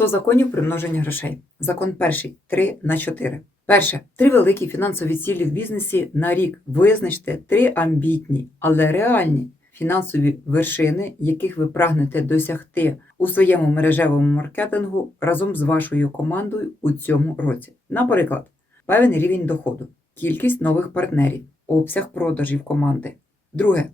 100 законів примноження грошей. Закон перший 3 на 4. Перше. Три великі фінансові цілі в бізнесі на рік. Визначте три амбітні, але реальні фінансові вершини, яких ви прагнете досягти у своєму мережевому маркетингу разом з вашою командою у цьому році. Наприклад, певний рівень доходу, кількість нових партнерів, обсяг продажів команди. Друге.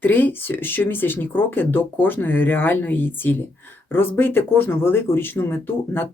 Три щомісячні кроки до кожної реальної цілі. Розбийте кожну велику річну мету на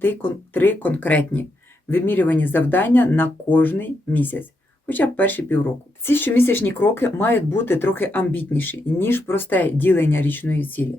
три конкретні вимірювані завдання на кожний місяць, хоча б перші півроку. Ці щомісячні кроки мають бути трохи амбітніші, ніж просте ділення річної цілі,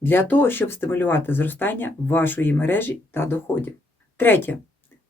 для того, щоб стимулювати зростання вашої мережі та доходів. Третє.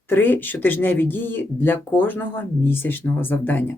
Три щотижневі дії для кожного місячного завдання.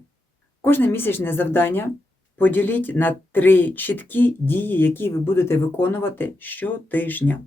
Кожне місячне завдання поділіть на три чіткі дії, які ви будете виконувати щотижня.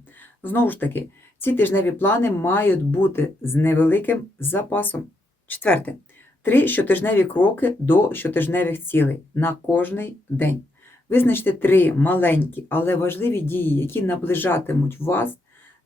Знову ж таки, ці тижневі плани мають бути з невеликим запасом. Четверте. Три щотижневі кроки до щотижневих цілей на кожний день. Визначте три маленькі, але важливі дії, які наближатимуть вас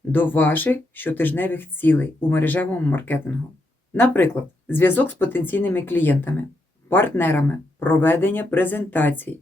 до ваших щотижневих цілей у мережевому маркетингу. Наприклад, зв'язок з потенційними клієнтами, партнерами, проведення презентацій,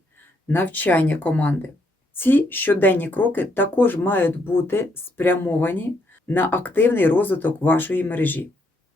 навчання команди. Ці щоденні кроки також мають бути спрямовані на активний розвиток вашої мережі.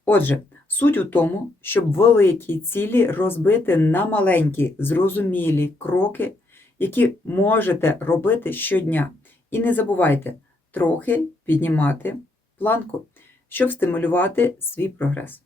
Отже, суть у тому, щоб великі цілі розбити на маленькі, зрозумілі кроки, які можете робити щодня. І не забувайте трохи піднімати планку, щоб стимулювати свій прогрес.